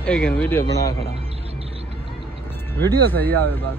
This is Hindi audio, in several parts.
एक वीडियो बना खड़ा। वीडियो सही आवे बस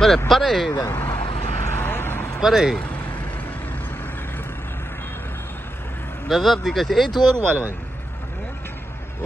परे परे है इधर। परे है। नज़र दी कैसे? ए तू और वाल भाई।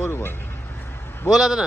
और वाल बोला था ना?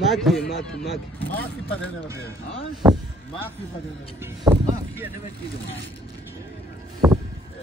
माखी माखी माखी। माँ की पदे ने बते हाँ माँ की पदे ने बते माँ की ने बते दो ए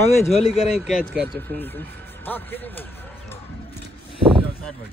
आवे झोली करें कैच कर चे फ़ोन को हाँ खेली मो साइड में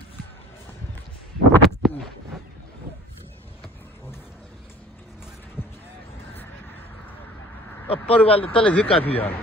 ऊपर वाले तले झिका थी यार।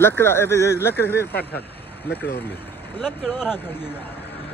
लकड़ा ए बे लकड़ खरीद पाट छाट लकड़ और ले लकड़ और हाथ खड़िएगा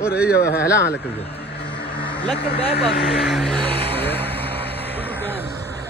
और ये हला हला लकड़। लकड़ गए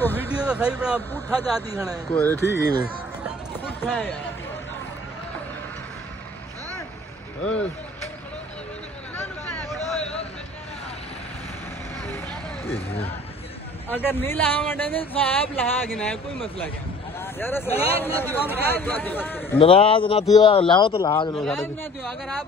बात तो वीडियो तो सही बना पुठा जाती खड़ा है कोई ठीक ही नहीं। पुठा है यार। अगर नहीं लहा मंडे तो आप लहा गिना है कोई मसला क्या? नाराज़ ना दियो, नाराज़ ना थियो लाओ तो लाग नो नाराज़ ना दियो, अगर आप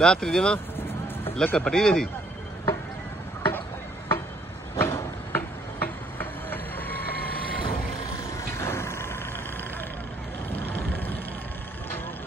रात्रि दे माँ लकड़ पटी थी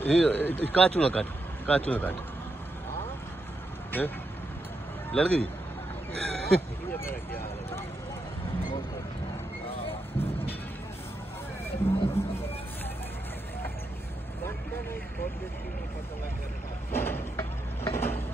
ये काचू ना काट काचू ना काट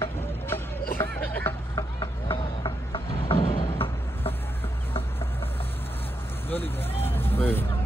हैं लड़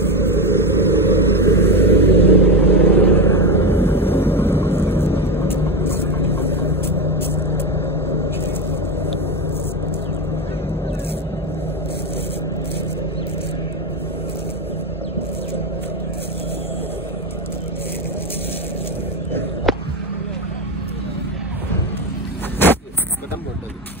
गई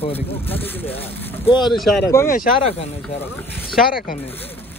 झोली का खान इशारा इशारा इशारा इशारा करना